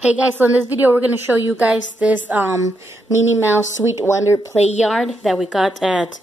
Hey guys, so in this video we're going to show you guys this um, Minnie Mouse Sweet Wonder Play Yard that we got at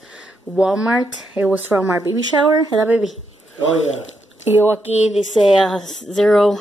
Walmart. It was from our baby shower. that baby? Oh yeah. Yo aquí dice uh, zero,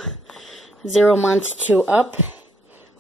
zero months to up.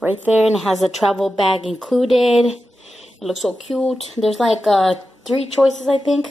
Right there and it has a travel bag included. It looks so cute. There's like uh, three choices I think.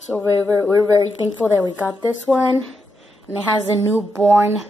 So we're, we're, we're very thankful that we got this one. And it has a newborn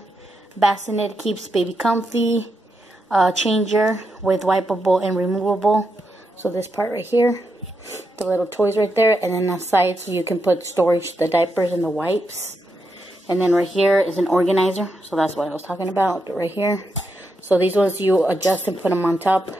bassinet keeps baby comfy uh, changer with wipeable and removable. So this part right here the little toys right there and then the side so you can put storage the diapers and the wipes. And then right here is an organizer. So that's what I was talking about right here. So these ones you adjust and put them on top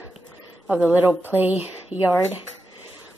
of the little play yard.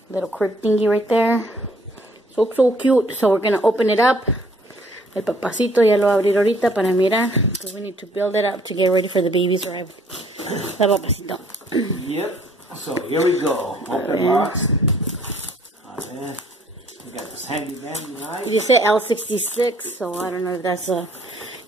Little crib thingy right there. So so cute. So we're gonna open it up El papacito ya lo va a abrir ahorita para mirar. Because we need to build it up to get ready for the baby's arrival. El papacito. Yep. So here we go. Open box. A. We got this handy dandy knife. You say L66, so I don't know if that's a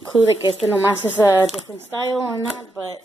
clue que este nomás is a different style or not, but...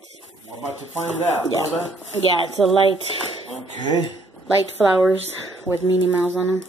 We're about to find out. Yeah, yeah it's a light... Okay. Light flowers with Minnie Mouse on them.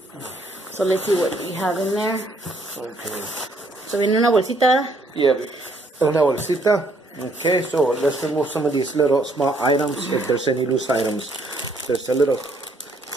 So let's see what we have in there. Okay. So viene una bolsita. Yeah, una bolsita. Okay, so let's remove some of these little small items, if there's any loose items. There's a little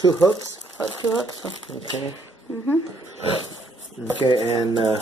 two hooks. Oh, two hooks. Okay. Mm-hmm. Okay, and uh,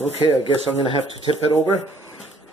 okay, I guess I'm gonna have to tip it over.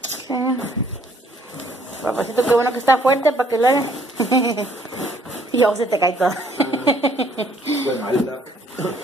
Okay. Papacito, qué bueno que está fuerte para que lo haga. y luego se te cae todo. Luck.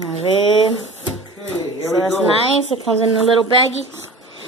A ver. Okay, So that's go. nice. It comes in a little baggie.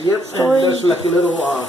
Yep, Story. and there's like a little, uh,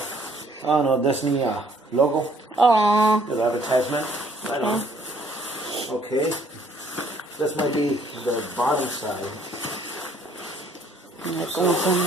I don't know, Disney uh, logo, Aww. little advertisement. Right on. Okay. This might be the bottom side. Ver cómo son.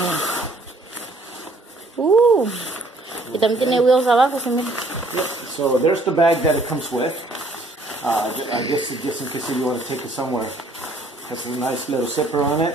Uh. Y también tiene wheels abajo, se mira. Yep. So there's the bag that it comes with. Uh, I guess just in case you want to take it somewhere. Has a nice little zipper on it.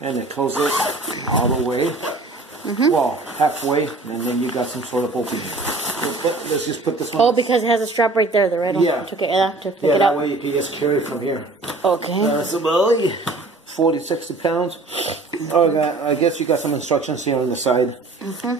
And it closes all the way. Well, halfway, and then you got some sort of opening. Let's let's just put this one. Oh, because it has a strap right there, the red one. Yeah. To, get, uh, to pick yeah, it that up. way you can just carry it from here. Okay. That's about 40, 60 pounds. Oh, I, got, I guess you got some instructions here on the side.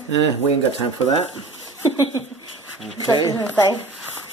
Eh, we ain't got time for that. Okay. Okay.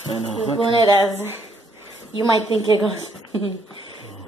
And, uh, We're doing it as you might think it goes.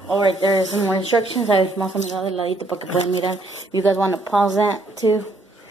All right, there is some more instructions. I más o menos del ladito para que puedan mirar. If you guys want to pause that too,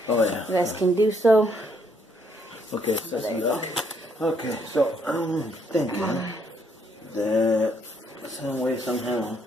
oh, yeah. you guys can do so. Okay, so that's enough. Okay, so I'm thinking that some way, somehow.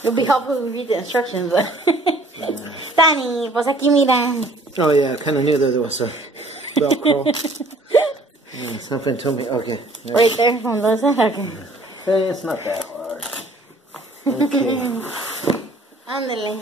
It'll be helpful if we read the instructions, but. Dani, pues aquí mira. Oh, yeah, I kind of knew that there was a Velcro. Yeah, something told me. Okay. Right there, from those. Okay. Eh, It's not that hard. Okay. Ándale.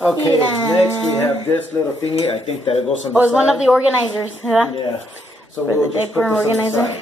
Okay, Mira. next we have this little thingy. I think that it goes on the Oh, it's one of the organizers, ¿verdad? Yeah. So For we'll the just put diaper this on the organizer. side.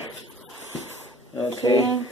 Okay. Okay.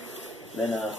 Then uh,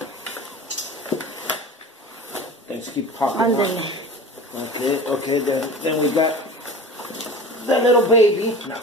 things keep popping Ándale. Okay. Okay. Then then we got the little baby. No.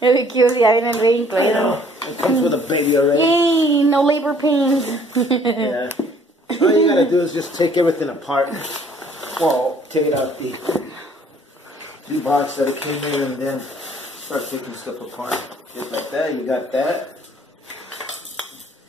It'll be cute ya viene el I know. It comes with a baby already. Yay, no labor pains. Yeah. All you gotta do is just take everything apart. Well, take out the the box that it came in, and then start taking stuff apart. Just like that. You got that.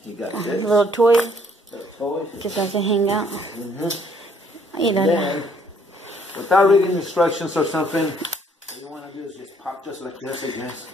You got this. Little toy Little toy. que se hace hang out. Mhm. Mírala. Then, without reading instructions or something, all you want to do is just pop just like this, I guess.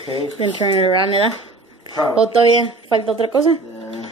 Okay. Then turn it around, ¿verdad? O Probably. todavía falta otra cosa. Yeah.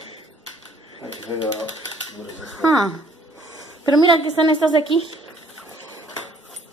Ah. Pero mira que están estas de aquí.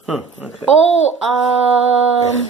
Huh, okay. Oh, um.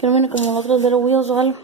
Como los otros little wheels o algo.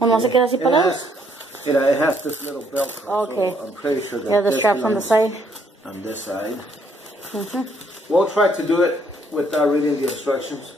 O no se queda así It parados. has, it, has this little Velcro. Okay. So I'm pretty sure that Yeah, the this straps on the side. On this side. Mhm. We'll try to do it without reading the instructions.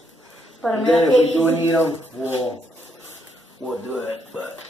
Mira then if we do need them, we'll, we'll do it. But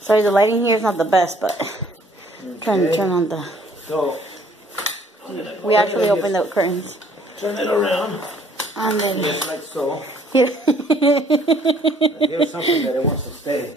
Sorry, the lighting here is not the best, but trying to turn on the. So We actually opened the curtains. turn it around, And then. just like so. Here. Here's something that it wants to stay.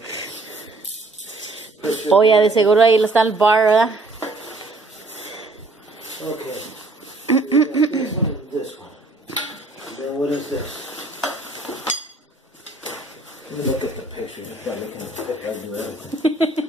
Oh, yeah, de seguro ahí está el bar, ¿verdad? Okay. This one and this one. Then what is this? Let me look at the picture I look at the picture.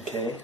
Okay.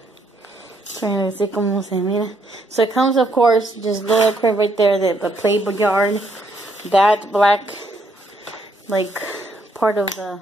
Trying to see cómo se mira. So it comes, of course, just little crib right there, the, the play yard. That black, like, part of the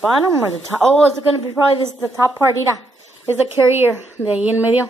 bottom or the top. Oh, it's going to be probably this the top part, mira. Is the carrier de ahí en medio.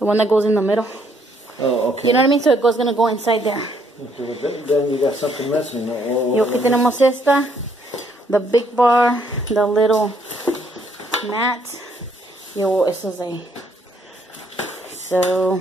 The one that goes in the middle. Oh, okay. You know what I mean? So it goes going to go inside there. Okay, well, then, then you got something missing. Oh, oh, Y aquí tenemos esta. The big bar, the little mat. Yo, eso es ahí. So,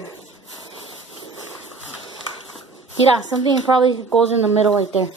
mira, something probably goes in the middle right there.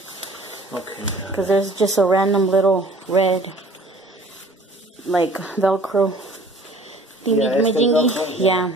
Okay. Because there's just a random little red, like, Velcro. Thingy, Yeah, the Yeah.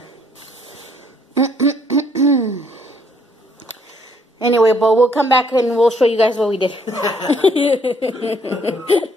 anyway, but we'll come back and we'll show you guys what we did.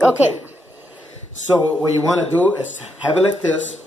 okay. So what you want to do is have it like this,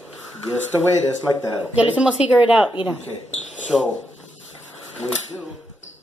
just the way it is, like that. Ya Okay. lo hicimos figure it out, you know. Okay. So we do.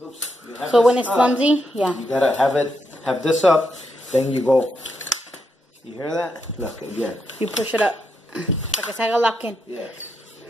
Oops. you have So when it's up. clumsy, yeah. You gotta have it, have this up, then you go. You hear that? Look again. You push it up. like que se haga lock in. Yes.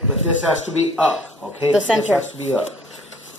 But this has to be up, okay? The center. This has to be up.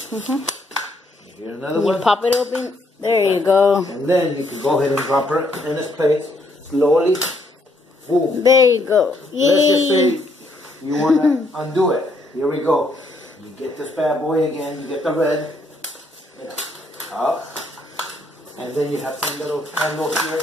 Mhm. You hear another You one? pop it open. There you go. And then you can go ahead and drop her in this place slowly. Boom. There you go. Yay. Let's just say you want to undo it. Here we go. You get this bad boy again. You get the red. Yeah. Up. And then you have some little handles here.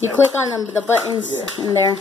You click on the, the buttons Yeah. in there.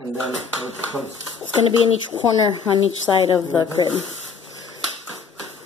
And then. It's going to be in each corner on each side of the crib.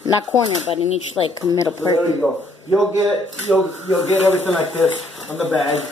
Not corner, but in each like middle So there part. you go. You'll get you'll you'll get everything like this on the bag.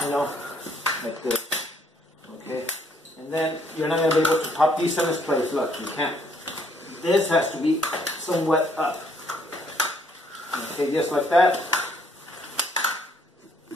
You know, like this. Okay. And then you're not gonna be able to pop these in this place. Look, you can't. This has to be somewhat up. Okay, just like that.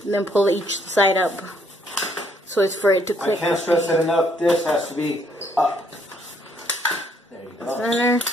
And then pull each side up. So it's for it to click. I can't stress it enough. This has to be up. There you go. Center.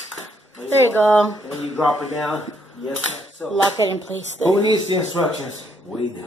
There you go. Then you drop it down. Yes, like so. Lock it in place Who needs the instructions? We do.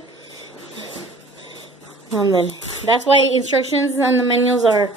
And then that's why instructions and the menus are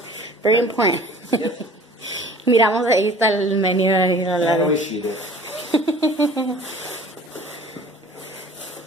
very important. Yep. Miramos ahí está el menú. ahí al lado.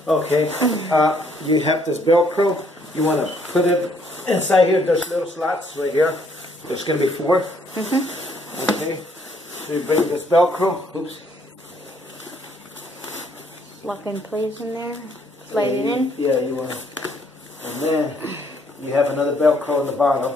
know she did. okay, uh, you have this Velcro. You want to put it inside here. There's little slots right here. There's going to be 4 Okay, so you bring this Velcro. Oops. Lock in place in there. Slide it in. Yeah, you want to. And then you have another Velcro on the bottom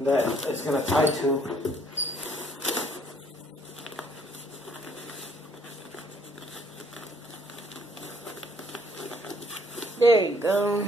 that is going to tie to. There you go.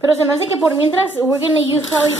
Pero se me hace que por mientras we're gonna use probably.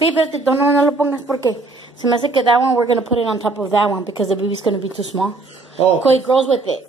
Babe, espérate, no, no, lo pongas porque se me hace que that one we're gonna put it on top of that one because the baby's gonna be too small. Oh. So it grows with it.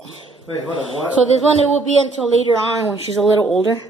Wait, hold on. What? So this one it will be until later on when she's a little older.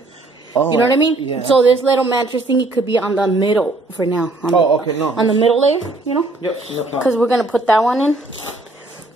oh, You know oh, what I mean? Yeah. So this little mattress thingy could be on the middle for now. On Oh, the, okay, no. On the middle layer, you know? Yep, no. Because we're going to put that one in.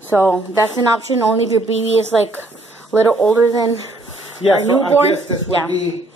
So that's an option only if your baby is like a little older than Yeah, our so newborn. I guess this would Yeah. be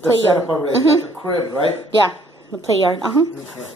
the Play setup yard. already, like the crib, right? Yeah, the play yard. Uh huh. Okay.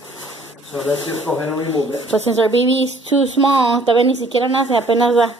So let's just go ahead and remove it. But since our baby is too small, todavía ni siquiera nace, apenas va.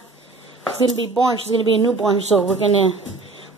She's gonna be born. She's gonna be a newborn. So we're gonna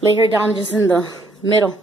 lay her down just in the middle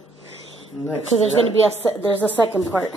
Next. because there's gonna be a there's a second part.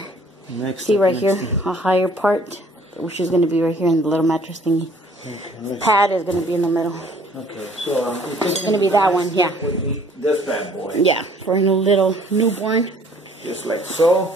next. See right next here, thing. a higher part, which is gonna be right here in the little mattress thingy. Okay. Pad is gonna be in the middle. Okay, so um, it's gonna be that one, yeah. This bad boy. Yeah, for a little newborn. Just like so.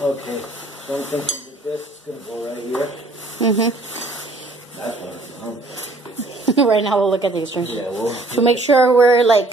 Okay, so I'm thinking that this is gonna go right here. Mm-hmm. That's what I'm. right now we'll look at the extremes. Yeah, well. To make sure we're like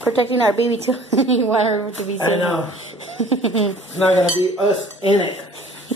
protecting our baby too. you want her to be safe. I know. it's not gonna be us in it.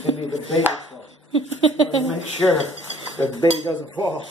Gonna be the. Make sure that the baby doesn't fall.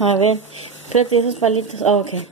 A ver. Espérate, esos palitos. Oh, okay.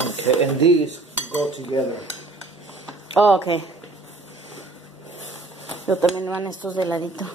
Okay, and these go together. Oh, okay. Yo también van estos de ladito.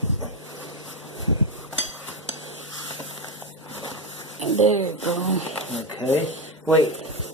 There you go. Okay. Wait.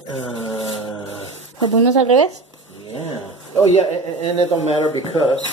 Uh, ¿Lo ponemos al revés? yeah. Oh yeah, and, and it don't matter because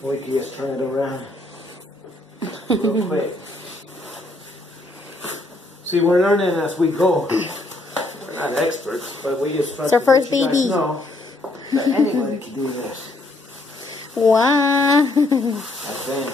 we can just turn it around real quick. See, we're learning as we go. We're not experts, but we just try It's our to first let you guys baby. know that anybody can do this. Wow. I think.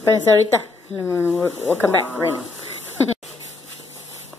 Espérense ahorita. We'll come back right now.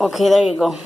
okay, there you go.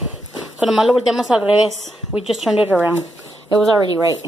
So nomás lo volteamos al revés. We just turned it around. It was already right.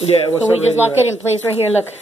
Yeah, it was So we just lock right. it in place right here. Look,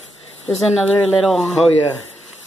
there's another little Oh yeah.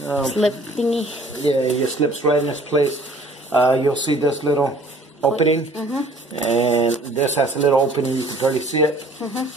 Um, slip thingy. Yeah, it just slips right in its place. Uh, you'll see this little opening, and this has a little opening. You can barely see it.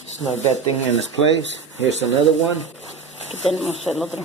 Snug that thing in its place. Here's another one. Aquí tenemos el otro.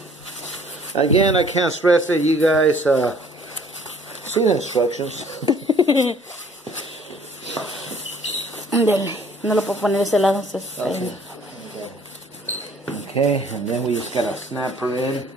Again, I can't stress that you guys uh, see the instructions. Dele. No lo puedo poner de ese lado. está ahí. Okay, and then we just gotta snap her in.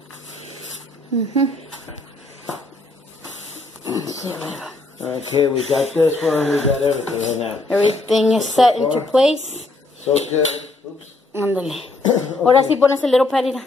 Sí, bueno. Okay, we got this one. We got everything in there. Everything is set into place. So good. Oops. Ándale. Ahora sí pones el little pad, mira.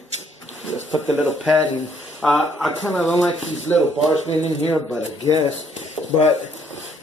Let's put the little padding. Uh, I kind of don't like these little bars being in here, but I guess. But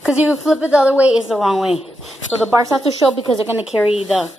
Because if you flip it the other way, it's the wrong way. So the bars have to show because they're going to carry the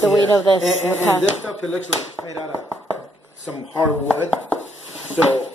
the weight of this. And, and, and this stuff, it looks like it's made out of some hardwood. So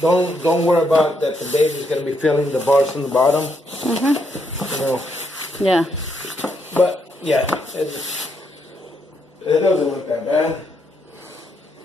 don't don't worry about that. The baby's gonna be feeling the bars from the bottom. Mm-hmm. You know, Yeah. but yeah, it, it doesn't look that bad.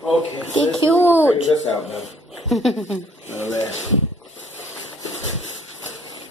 Okay, Qué let's cute. Figure this out now. Now there. Right here. Okay,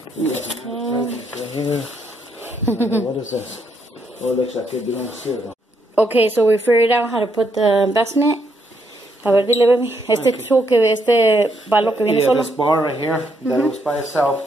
what is this? Oh, it looks like it belongs here. Okay, so we figured out how to put the bassinet. A ver, dile, baby. Este tool que este palo que viene yeah, solo. this bar right here that mm-hmm. was by itself.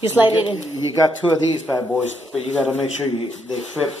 You slide you it in. You got two of these bad boys, but you got to make sure you they fit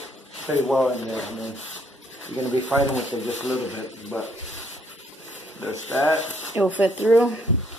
pretty well in there. I mean, you're gonna be fighting with them just a little bit, but there's that, It will fit through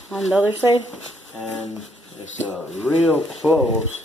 on the other side. and it's a real close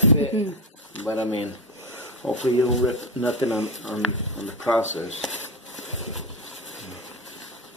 fit. Mm-hmm. but I mean, hopefully you don't rip nothing on on, on the process.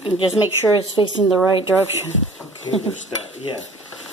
And just make sure it's facing the right direction. Okay, there's that. Yeah.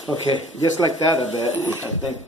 Okay, just like that, I bet. I think.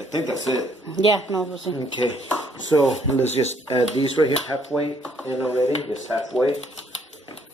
I think that's it. Yeah, no, sí. Okay, so let's just add these right here halfway in already, just halfway.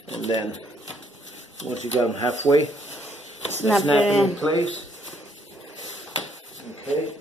And then, once you got them halfway, Snap, snap it in. place. Okay,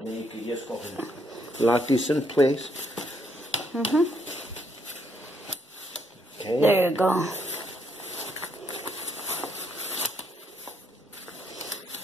and then you can just go ahead and lock these in place. Mm-hmm. Okay, There you go.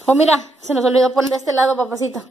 Oh, mira, se nos olvidó poner de este lado, papacito.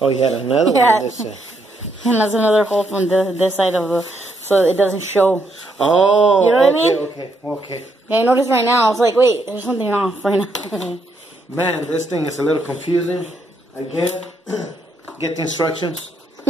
oh, you had another Yeah. one. This, uh, and that's another hole from the, this side of the, so it doesn't show. oh, You know what I okay, mean? okay, okay. Yeah, I noticed right now, I was like, wait, there's something off right now. Man, this thing is a little confusing. Again, get the instructions.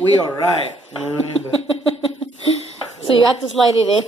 we are right. You know I mean? But- so you have to slide it in.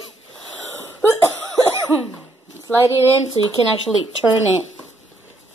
slide it in so you can actually turn it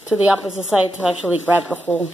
to the opposite side to actually grab the whole.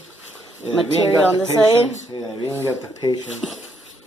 Yeah, if you ain't Material on the the side. patience, Yeah, you ain't got the patience.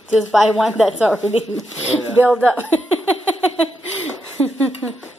Just buy one that's already Yeah. built up.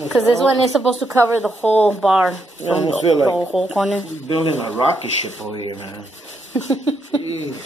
Because this one is supposed to cover the whole bar the, almost feel the like- whole corner. Building a rocket ship over here, man. Jeez.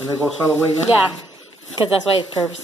And it goes all the way down? Yeah, because that's why it curves.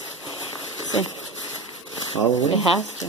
See, All the way? it has to.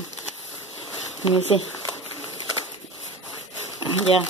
Let me see. Yeah.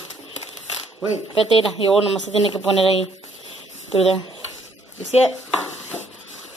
Wait. Espérate, mira, y luego nomás se tiene que poner ahí. Through there. You see it?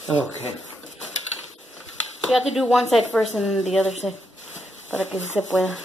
Okay. You have to do one side first and then the other side. Para que sí se pueda.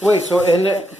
Wait, so and it,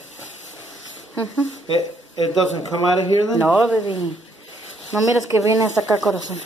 it, it doesn't come out of here then? No, baby. No miras que viene hasta acá, corazón.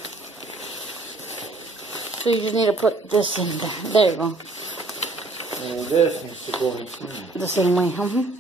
So you just need to put this in there. There you go. And this needs to go inside. The same way. mhm.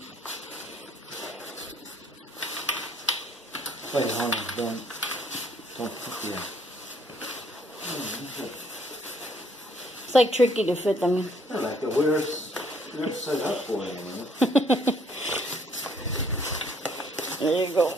Wait, hold on. Don't, don't, yeah. It's like tricky to fit them in. I like the where's, they're set up for you? There you go.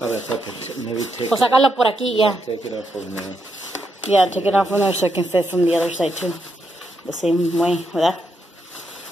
Oh, that's up. Maybe take Pues it, sácalo por aquí, yeah. take it up from there. Yeah, take it off from there so it can fit from the other side too. The same way, ¿verdad?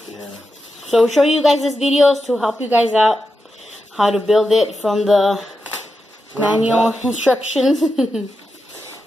Yeah. So we'll show you guys this videos to help you guys out how to build it from the manual instructions.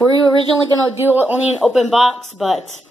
we were originally gonna do only an open box, but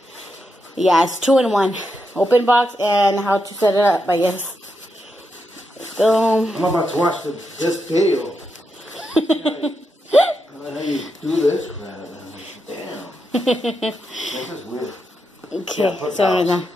yeah, it's two in one. Open box and how to set it up, I guess. So I'm about to watch the, this video. I don't know how you do this crap. Damn. this is weird. Okay, Yeah, so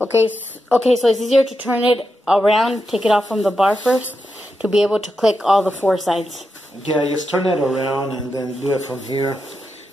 okay, okay, so it's easier to turn it around, take it off from the bar first, to be able to click all the four sides. Yeah, just turn it around and then do it from here.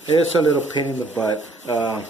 It's a little pain in the butt. Uh,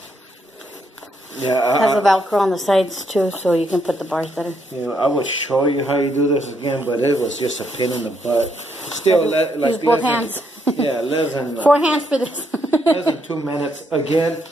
yeah, It has I, a Velcro on the sides too, so you can put the bars better. you know, I would show you how you do this again, but it was just a pain in the butt. Still, le- like Use both less than- yeah, less than uh, Four hands for this. less than two minutes. Again,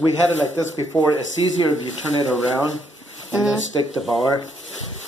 we had it like this before. It's easier if you turn it around and then stick the bar.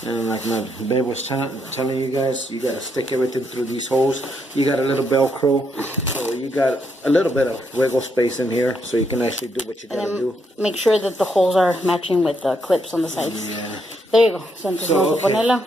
And like my babe was telling you guys, you gotta stick everything through these holes. You got a little Velcro, so you got a little bit of wiggle space in here, so you can actually do what you gotta do. make sure that the holes are matching with the clips on the sides. Yeah, There you go. So So, vamos a okay. ponerla.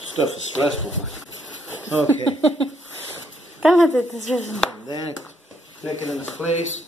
stuff is stressful. Okay, Cálmate, te estresas. and then click it in its place.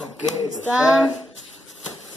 Okay, there's that.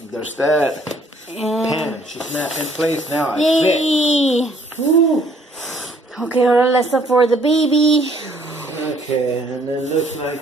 There's that. And Pan, she snapped in place. Now I fit. yay! Okay, ahora let's up for the baby. Okay, and then looks like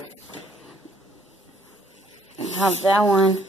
I Have that one.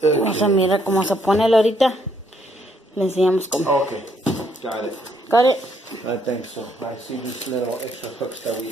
Vamos a okay. mirar cómo se pone ahorita. Le enseñamos cómo. okay, got it. Got it? I think so. I see these little extra hooks that we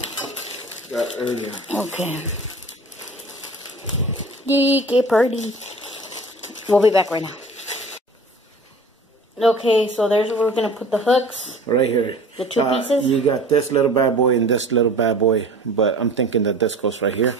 got earlier. Okay. Yay, gay party. We'll be back right now. Okay, so there's where we're gonna put the hooks. Right here. The two Uh, pieces? You got this little bad boy and this little bad boy, but I'm thinking that this goes right here.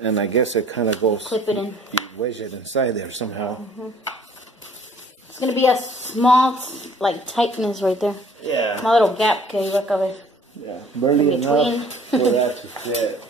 And I guess it kind of goes. Clip it in. You wedge it inside there somehow. It's gonna be a small, like, tightness right there. Yeah. Small little gap que iba a caber. Yeah. Barely In enough for that to fit.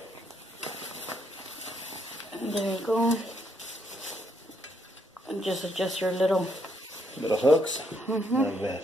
There you go. And just adjust your little. Little hooks. Mm-hmm. Like that.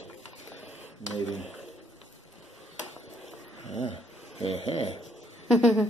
Maybe. Ah. Uh-huh. Se.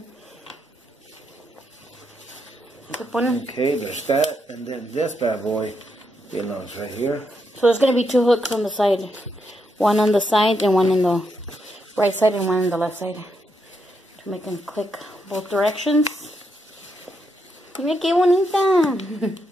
Okay, there's that. And then this bad boy, you know, it's right here. So there's gonna be two hooks on the side. One on the side and one in the right side and one in the left side. To make them click both directions. Mira qué bonita.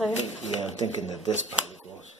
Yeah, I'm thinking that this probably goes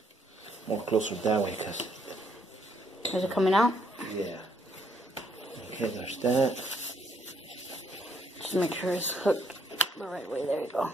more closer that way because, Is it coming out? yeah. Okay, there's that. Just make sure it's hooked the right way. There you go.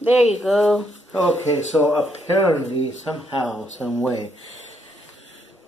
There you go. Okay, so apparently, somehow, some way,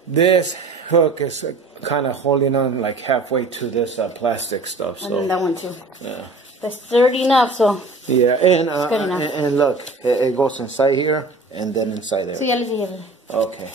this hook is kind of holding on like halfway to this uh, plastic stuff. And then So, that one too. yeah. That's sturdy enough, so. Yeah, and, uh, good enough. and, and look, it, it goes inside here and then inside there. So ya les dije. Okay,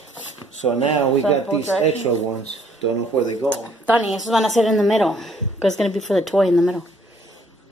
so now we So got these directions? extra ones. Don't know where they go. Tony, esos van a ser in the middle. Because it's going to be for the toy in the middle.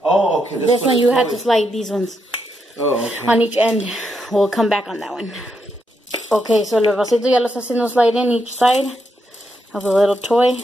Oh, okay. This for one you have to slide these ones Oh, okay. on each end. We'll come back on that one. Okay, so los vasitos ya los haciendo slide in each side of the little toy.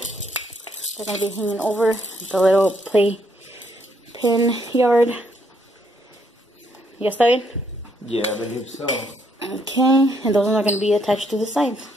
They're going to be hanging over the little play pin yard. ¿Ya está bien? Yeah, I believe so. Okay, and those are going to be attached to the sides.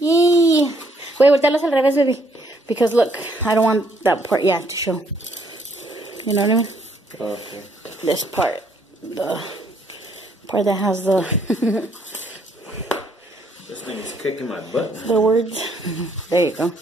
Yay! Wait, voltealos al revés, baby. Because look, I don't want that part, yeah, to show. You know what I mean? Okay. This part. The part that has the This thing is kicking my butt. the words. There you go.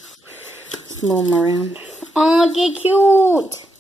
Move them around. Oh, get cute!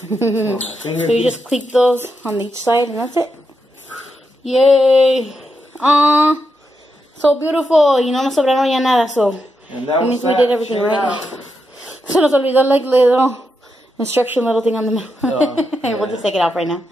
So you just click those on each side and that's it. Yay! Aw, so beautiful. Y no nos sobraron ya nada, so And that means we did everything Check right. out. Se nos olvidó like little instruction little thing on the middle. Oh, we'll just take it off right now.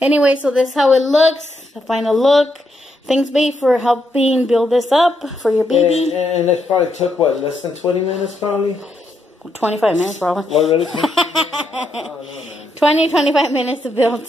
Anyway, so this is how it looks. The final look. Thanks, babe, for helping build this up for your And, baby. and it probably took what less than twenty minutes, probably. 25 minutes, probably. What really? no, man. 20, 25 minutes to build.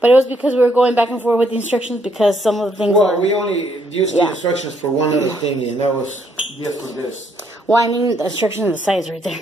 But it was because we were going back and forth with the instructions because some of the things Well, are... we only used Yeah. the instructions for one other thing, and that was just for this. Well, I mean, the instructions on the sides right there.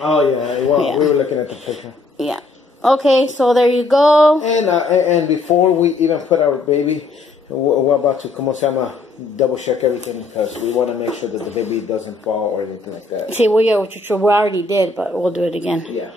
Oh yeah, well, Yeah. we were looking at the picture. Yeah. Okay, so there you go. And uh, and and before we even put our baby, we're we're about to, como se llama, double check everything because we want to make sure that the baby doesn't fall or anything like that. See, well, yeah, which we already did, but we'll do it again. Yeah.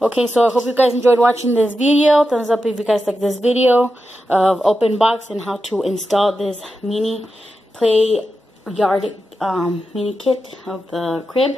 Okay, so I hope you guys enjoyed watching this video. Thumbs up if you guys like this video of open box and how to install this Minnie play yard um, mini kit of the crib.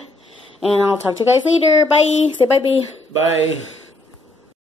And I'll talk to you guys later. Bye. Say bye, bye. Bye.